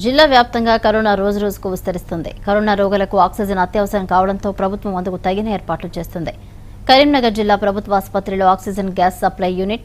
జిల్లా వ్యాప్తంగా కరోనా రోజు రోజుకు విస్తరిస్తుంది. కరోనా రోగులకు ఆక్సిజన్ అత్యవసరం కావడంతో ప్రభుత్వం అందుకు తగిన ఏర్పాట్లు చేస్తుంది. కరీంనగర్ జిల్లా ప్రభుత్వ ఆసుపత్రిలో oxygen gas supply unit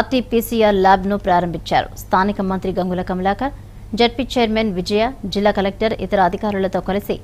RTPCR ల్యాబ్ను ప్రారంభించారు. స్థానిక మంత్రి గంగుల కమలాకర్ జడ్పీ చైర్మన్ విజయ జిల్లా కలెక్టర్ ఇతర అధికారులతో కలిసి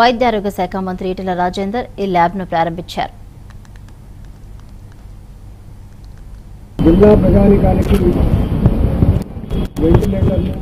వైద్యారోగ్య శాఖ మంత్రి ఈటెల రాజేందర్ ఈ ల్యాబ్ను ప్రారంభించారు. జిల్లా ప్రజానికానికి వెంటిలేటర్లు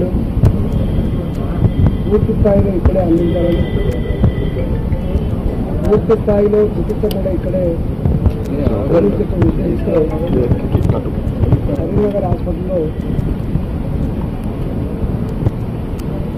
ఆక్సిజన్ బెడ్లు పూర్తి స్థాయిలో ఇక్కడే అందించాలని పూర్తి స్థాయిలో చికిత్స కూడా ఇక్కడే భరించడం ఉద్దేశిస్తే కరీంనగర్ హాస్పిటల్లో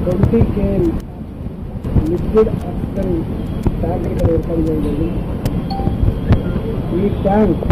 twenty KL liquid oxygen tank ఇక్కడ ఏర్పాటు చేయడం జరిగింది ఈ ట్యాంక్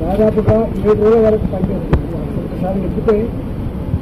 దాదాపుగా ఏడు రోజుల వరకు పనిచేస్తుంది ఒకసారి ఎక్కితే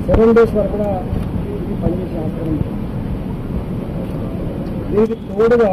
సెవెన్ డేస్ వరకు కూడా ఇది పనిచేసే ఆస్కారం దీనికి తోడుగా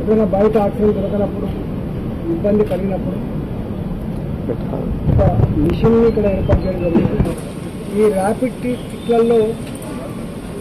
ఏదైనా బయట ఆక్సిజన్ దొరకనప్పుడు ఇబ్బంది కలిగినప్పుడు ఒక మిషన్ని ఇక్కడ ఏర్పాటు చేయడం జరిగింది. ఈ ర్యాపిడ్ కిట్లలో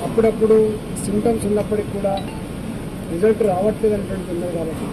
అప్పుడప్పుడు సింటమ్స్ ఉన్నప్పటికి కూడా రిజల్ట్ రావట్లేదు అనేటువంటి ఉన్నది కాబట్టి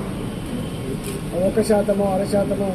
ఒక శాతమో అర శాతమో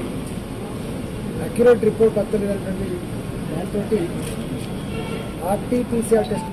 అక్యురేట్ రిపోర్ట్ వస్తలేదు అనేటువంటి దాంతో ఆర్టీపీసీఆర్ టెస్ట్